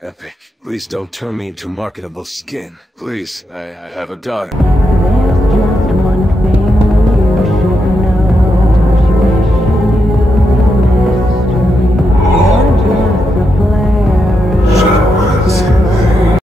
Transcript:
Epic. Please don't turn me into marketable skin. Please, I, I have a daughter.